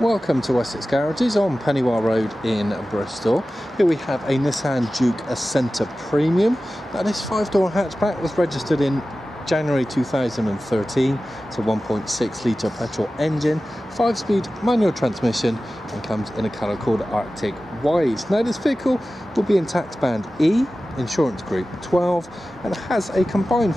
Welcome to Wessex Garages on Pennywell Road in Bristol. Here we have a Nissan Juke Acenta Premium. Now this five-door hatchback, was registered in January 2013. It's a 1.6 litre petrol engine, five-speed manual transmission and comes in a colour called Arctic White. Now this vehicle will be in tax band E insurance group 12 and has a combined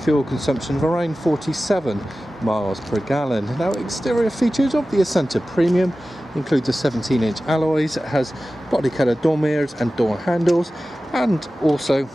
fuel consumption of around 47 miles per gallon. Now exterior features of the Acenta Premium includes a 17 inch alloys, it has body colour door mirrors and door handles and also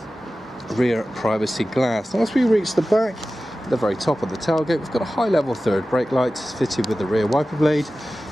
rear privacy glass. Now as we reach the back at the very top of the tailgate we've got a high level third brake light fitted with the rear wiper blade,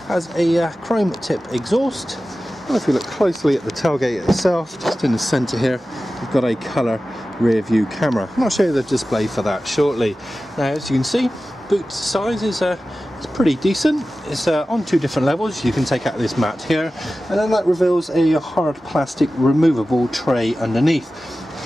has a uh, chrome tip exhaust if we look closely at the tailgate itself, just in the centre here, we've got a colour rear view camera. And I'll show you the display for that shortly. Now, as you can see, boot size is uh, it's pretty decent. It's uh, on two different levels. You can take out this mat here, and then that reveals a hard plastic removable tray underneath.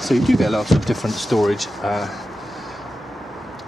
So you do get lots of different storage uh,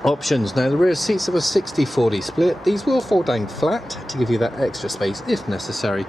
options. Now the rear seats have a 60-40 split. These will fall down flat to give you that extra space if necessary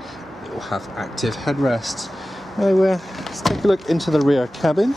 will have active headrests. Uh, let's take a look into the rear cabin.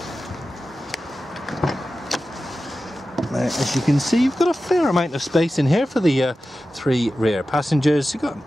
Now, as you can see, you've got a fair amount of space in here for the uh, three rear passengers. You've got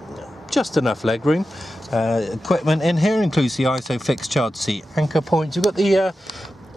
just enough legroom. Uh, equipment in here includes the ISOFIX child seat anchor points. You've got the uh,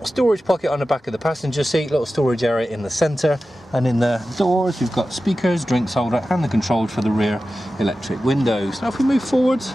storage pocket on the back of the passenger seat, little storage area in the centre, and in the doors you've got speakers, drinks holder, and the controls for the rear electric windows. Now, if we move forwards,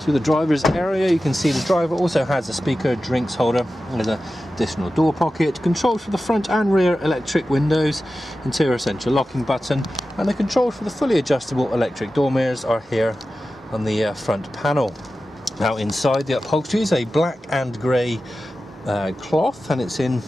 to the driver's area. You can see the driver also has a speaker, drinks holder, with an additional door pocket, controls for the front and rear electric windows, interior central locking button, and the controls for the fully adjustable electric door mirrors are here on the uh, front panel. Now inside the upholstery is a black and grey uh, cloth and it's in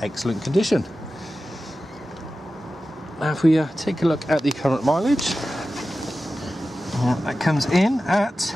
excellent condition. Now if we uh, take a look at the current mileage, that comes in at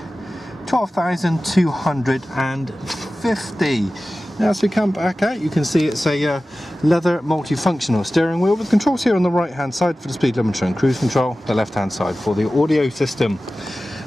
12,250. Now as we come back out you can see it's a uh, leather multifunctional steering wheel with controls here on the right hand side for the speed limiter and cruise control, the left hand side for the audio system.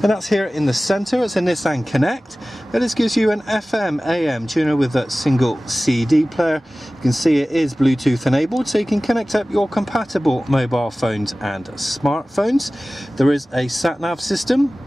And that's here in the centre, it's a Nissan Connect. And this gives you an FM AM tuner with a single CD player. You can see it is Bluetooth enabled so you can connect up your compatible mobile phones and smartphones. There is a sat nav system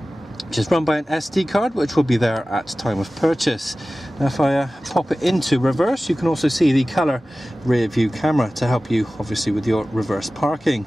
which is run by an SD card which will be there at time of purchase. Now if I uh, pop it into reverse you can also see the colour rear view camera to help you obviously with your reverse parking.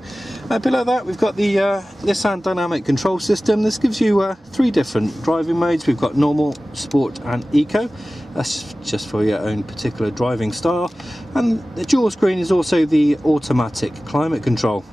Uh, below that we've got the uh, Nissan dynamic control system. This gives you uh, three different driving modes. We've got normal, sport and eco. That's just for your own particular driving style. And the dual screen is also the automatic climate control.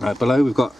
Uh, below we've got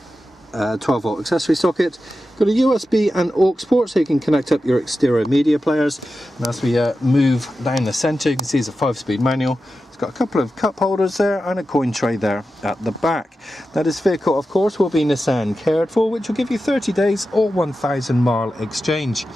a 12 volt accessory socket Got a USB and aux port so you can connect up your exterior media players. And as we uh, move down the centre, you can see it's a five-speed manual. It's got a couple of cup holders there and a coin tray there at the back. Now this vehicle, of course, will be Nissan cared for, which will give you 30 days or 1,000 mile exchange.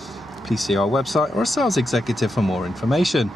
Our website or a sales executive for more information.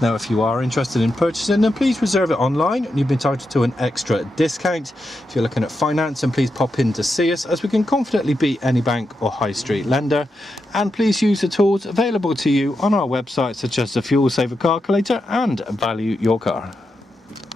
Now, if you are interested in purchasing then please reserve it online and you'll be entitled to an extra discount. If you're looking at finance, then please pop in to see us as we can confidently beat any bank or high street lender. And please use the tools available to you on our website, such as the Fuel Saver Calculator and Value Your Car.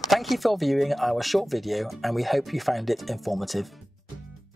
Thank you for viewing our short video and we hope you found it informative.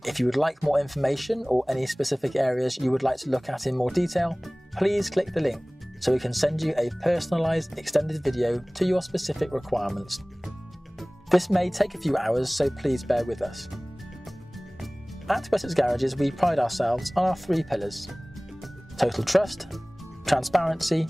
If you would like more information or any specific areas you would like to look at in more detail, please click the link so we can send you a personalised extended video to your specific requirements. This may take a few hours, so please bear with us. At Wessex Garages, we pride ourselves on our three pillars total trust, transparency,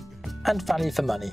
and value for money.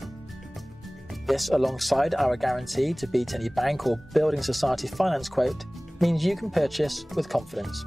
This, alongside our guarantee to beat any bank or building society finance quote, means you can purchase with confidence.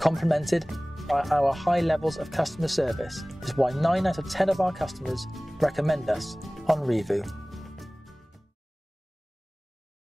Complemented by our high levels of customer service is why 9 out of 10 of our customers recommend us on Reevoo.